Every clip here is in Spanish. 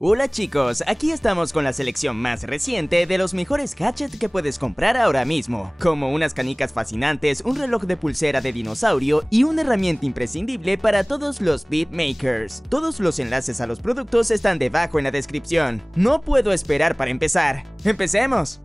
Hola chicos, aquí estamos con la selección más reciente de los mejores gadgets que puedes comprar ahora mismo, como unas canicas fascinantes, un reloj de pulsera de dinosaurio y una herramienta imprescindible para todos los beatmakers. Todos los enlaces a los productos están debajo en la descripción. No puedo esperar para empezar. ¡Empecemos!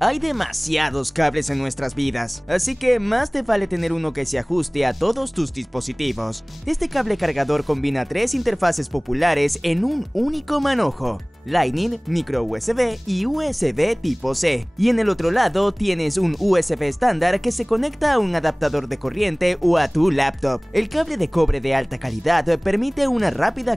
Hay demasiados cables en nuestras vidas, así que más te vale tener uno que se ajuste a todos tus dispositivos. Este cable cargador combina tres interfaces populares en un único manojo. Lightning, micro USB y USB tipo C. Y en el otro lado tienes un USB estándar que se conecta a un adaptador de corriente o a tu laptop. El cable de cobre de alta calidad permite una rápida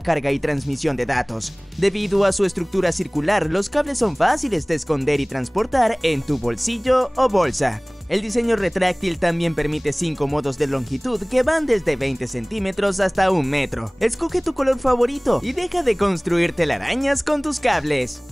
carga y transmisión de datos. Debido a su estructura circular, los cables son fáciles de esconder y transportar en tu bolsillo o bolsa. El diseño retráctil también permite 5 modos de longitud que van desde 20 centímetros hasta 1 metro. Escoge tu color favorito y deja de construir telarañas con tus cables.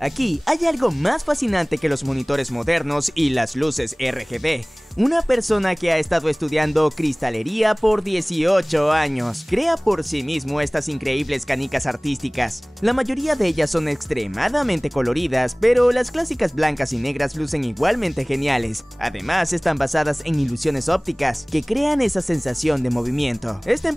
Aquí hay algo más fascinante que los monitores modernos y las luces RGB. Una persona que ha estado estudiando cristalería por 18 años crea por sí mismo estas increíbles canicas artísticas. La mayoría de ellas son extremadamente coloridas, pero las clásicas blancas y negras lucen igualmente geniales. Además, están basadas en ilusiones ópticas que crean esa sensación de movimiento. Esta en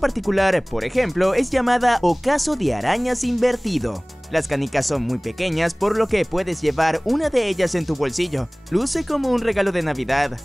particular, por ejemplo, es llamada ocaso de arañas invertido. Las canicas son muy pequeñas, por lo que puedes llevar una de ellas en tu bolsillo. Luce como un regalo de Navidad.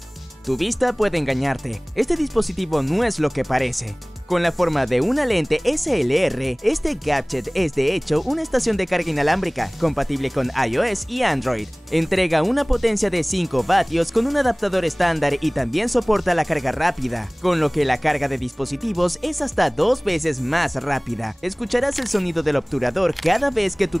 Tu vista puede engañarte, este dispositivo no es lo que parece. Con la forma de una lente SLR, este gadget es de hecho una estación de carga inalámbrica, compatible con iOS y Android. Entrega una potencia de 5 vatios con un adaptador estándar y también soporta la carga rápida, con lo que la carga de dispositivos es hasta dos veces más rápida. Escucharás el sonido del obturador cada vez que tu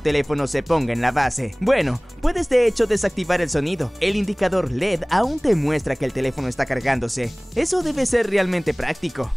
teléfono se ponga en la base. Bueno, puedes de hecho desactivar el sonido. El indicador LED aún te muestra que el teléfono está cargándose. Eso debe ser realmente práctico.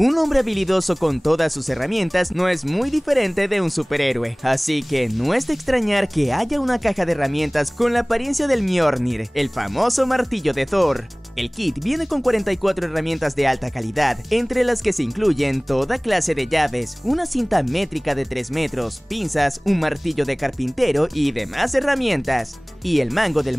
Un hombre habilidoso con todas sus herramientas no es muy diferente de un superhéroe, así que no es de extrañar que haya una caja de herramientas con la apariencia del Mjolnir, el famoso martillo de Thor. El kit viene con 44 herramientas de alta calidad, entre las que se incluyen toda clase de llaves, una cinta métrica de 3 metros, pinzas, un martillo de carpintero y demás herramientas. Y el mango del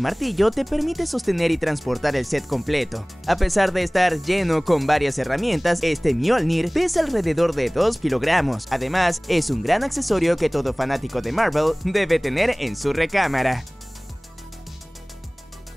martillo te permite sostener y transportar el set completo. A pesar de estar lleno con varias herramientas, este Mjolnir pesa alrededor de 2 kilogramos. Además, es un gran accesorio que todo fanático de Marvel debe tener en su recámara.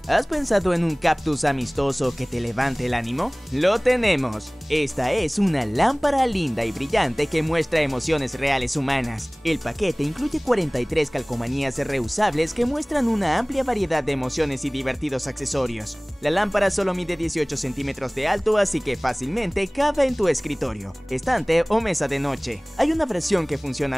¿Has pensado en un cactus amistoso que te levante el ánimo? Lo tenemos. Esta es una lámpara linda y brillante que muestra emociones reales humanas. El paquete incluye 43 calcomanías reusables que muestran una amplia variedad de emociones y divertidos accesorios. La lámpara solo mide 18 centímetros de alto, así que fácilmente cabe en tu escritorio, estante o mesa de noche. Hay una versión que funciona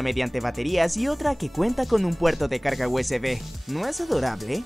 mediante baterías y otra que cuenta con un puerto de carga USB. ¿No es adorable?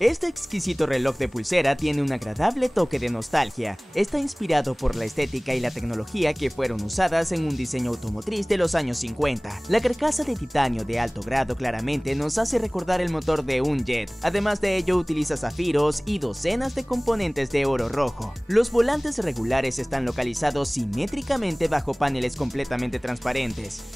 Este exquisito reloj de pulsera tiene un agradable toque de nostalgia. Está inspirado por la estética y la tecnología que fueron usadas en un diseño automotriz de los años 50. La carcasa de titanio de alto grado claramente nos hace recordar el motor de un jet. Además de ello utiliza zafiros y docenas de componentes de oro rojo. Los volantes regulares están localizados simétricamente bajo paneles completamente transparentes.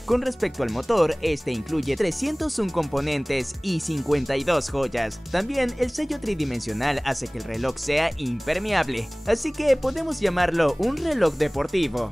Con respecto al motor, este incluye 301 componentes y 52 joyas. También el sello tridimensional hace que el reloj sea impermeable, así que podemos llamarlo un reloj deportivo.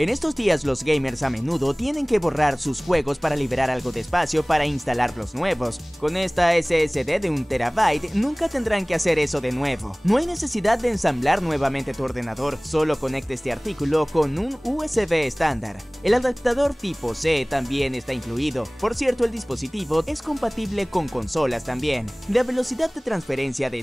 En estos días los gamers a menudo tienen que borrar sus juegos para liberar algo de espacio para instalar los nuevos. Con esta SSD de un terabyte nunca tendrán que hacer eso de nuevo. No hay necesidad de ensamblar nuevamente tu ordenador, solo conecte este artículo con un USB estándar. El adaptador tipo C también está incluido. Por cierto, el dispositivo es compatible con consolas también. La velocidad de transferencia de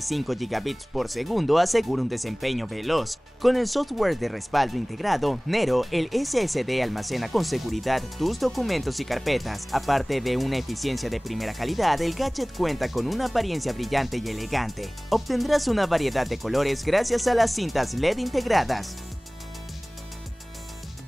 5 gigabits por segundo asegura un desempeño veloz. Con el software de respaldo integrado, Nero, el SSD almacena con seguridad tus documentos y carpetas. Aparte de una eficiencia de primera calidad, el gadget cuenta con una apariencia brillante y elegante. Obtendrás una variedad de colores gracias a las cintas LED integradas.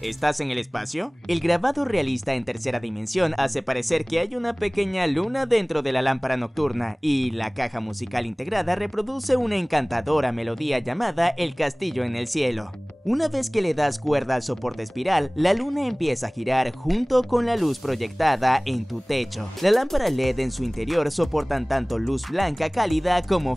¿Estás en el espacio? El grabado realista en tercera dimensión hace parecer que hay una pequeña luna dentro de la lámpara nocturna y la caja musical integrada reproduce una encantadora melodía llamada El Castillo en el Cielo. Una vez que le das cuerda al soporte espiral, la luna empieza a girar junto con la luz proyectada en tu techo. La lámpara LED en su interior soportan tanto luz blanca cálida como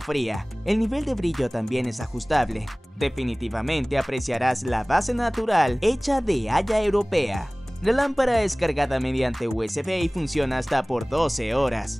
fría. El nivel de brillo también es ajustable. Definitivamente apreciarás la base natural hecha de haya europea. La lámpara es cargada mediante USB y funciona hasta por 12 horas.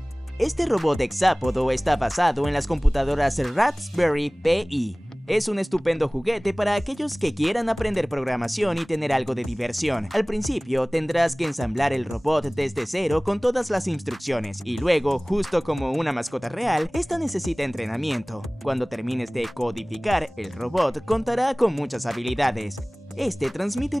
Este robot hexápodo está basado en las computadoras Raspberry Pi. Es un estupendo juguete para aquellos que quieran aprender programación y tener algo de diversión. Al principio tendrás que ensamblar el robot desde cero con todas las instrucciones y luego, justo como una mascota real, esta necesita entrenamiento. Cuando termines de codificar, el robot contará con muchas habilidades. Este transmite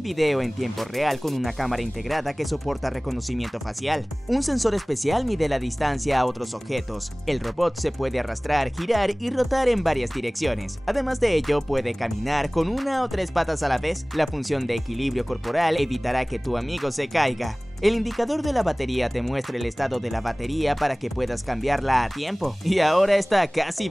video en tiempo real con una cámara integrada que soporta reconocimiento facial. Un sensor especial mide la distancia a otros objetos. El robot se puede arrastrar, girar y rotar en varias direcciones. Además de ello, puede caminar con una o tres patas a la vez. La función de equilibrio corporal evitará que tu amigo se caiga. El indicador de la batería te muestra el estado de la batería para que puedas cambiarla a tiempo. Y ahora está casi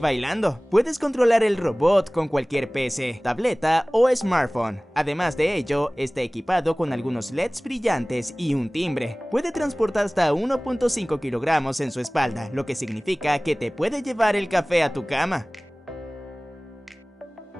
bailando. Puedes controlar el robot con cualquier PC, tableta o smartphone. Además de ello, está equipado con algunos LEDs brillantes y un timbre. Puede transportar hasta 1.5 kilogramos en su espalda, lo que significa que te puede llevar el café a tu cama.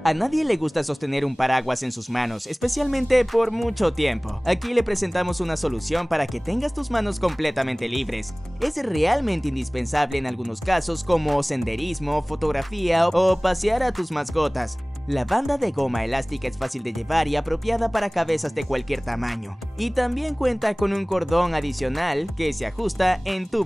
A nadie le gusta sostener un paraguas en sus manos, especialmente por mucho tiempo. Aquí le presentamos una solución para que tengas tus manos completamente libres. Es realmente indispensable en algunos casos como senderismo, fotografía o pasear a tus mascotas. La banda de goma elástica es fácil de llevar y apropiada para cabezas de cualquier tamaño. Y también cuenta con un cordón adicional que se ajusta en tu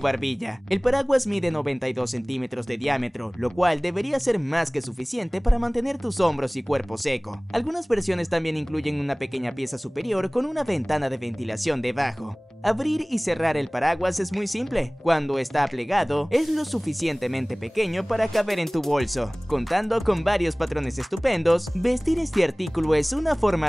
barbilla. El paraguas mide 92 centímetros de diámetro, lo cual debería ser más que suficiente para mantener tus hombros y cuerpo seco. Algunas versiones también incluyen una pequeña pieza superior con una ventana de ventilación debajo. Abrir y cerrar el paraguas es muy simple. Cuando está plegado, es lo suficientemente pequeño para caber en tu bolso. Contando con varios patrones estupendos, vestir este artículo es una forma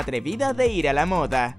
atrevida de ir a la moda.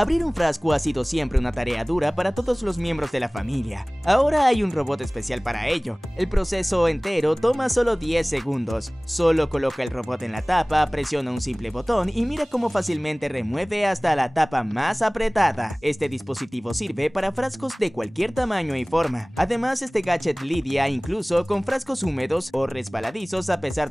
Abrir un frasco ha sido siempre una tarea dura para todos los miembros de la familia. Ahora hay un robot especial para ello. El proceso entero toma solo 10 segundos. Solo coloca el robot en la tapa, presiona un simple botón y mira cómo fácilmente remueve hasta la tapa más apretada. Este dispositivo sirve para frascos de cualquier tamaño y forma. Además, este gadget lidia incluso con frascos húmedos o resbaladizos a pesar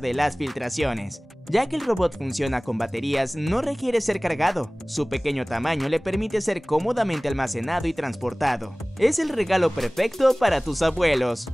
de las filtraciones. Ya que el robot funciona con baterías, no requiere ser cargado. Su pequeño tamaño le permite ser cómodamente almacenado y transportado. Es el regalo perfecto para tus abuelos.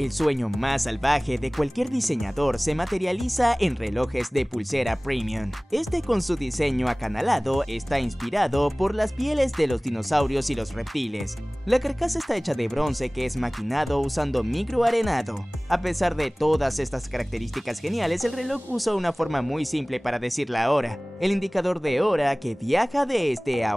El sueño más salvaje de cualquier diseñador se materializa en relojes de pulsera premium. Este con su diseño acanalado está inspirado por las pieles de los dinosaurios y los reptiles. La carcasa está hecha de bronce que es maquinado usando microarenado. A pesar de todas estas características geniales, el reloj usa una forma muy simple para decir la hora. El indicador de hora que viaja de este a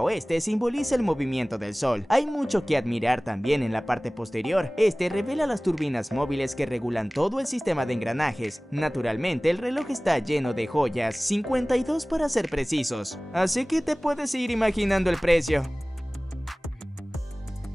oeste simboliza el movimiento del sol. Hay mucho que admirar también en la parte posterior. Este revela las turbinas móviles que regulan todo el sistema de engranajes. Naturalmente, el reloj está lleno de joyas, 52 para ser precisos. Así que te puedes ir imaginando el precio.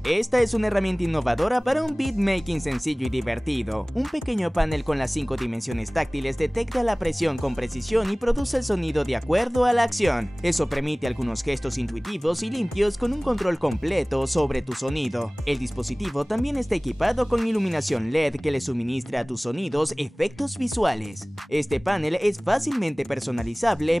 Esta es una herramienta innovadora para un beatmaking sencillo y divertido. Un pequeño panel con las 5 dimensiones táctiles detecta la presión con precisión y produce el sonido de acuerdo a la acción. Eso permite algunos gestos intuitivos y limpios con un control completo sobre tu sonido. El dispositivo también está equipado con iluminación LED que le suministra a tus sonidos efectos visuales. Este panel es fácilmente personalizable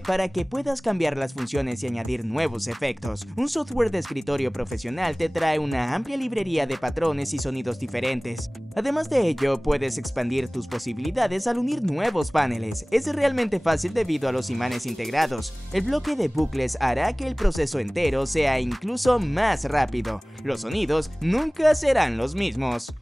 para que puedas cambiar las funciones y añadir nuevos efectos. Un software de escritorio profesional te trae una amplia librería de patrones y sonidos diferentes. Además de ello, puedes expandir tus posibilidades al unir nuevos paneles. Es realmente fácil debido a los imanes integrados. El bloque de bucles hará que el proceso entero sea incluso más rápido. Los sonidos nunca serán los mismos.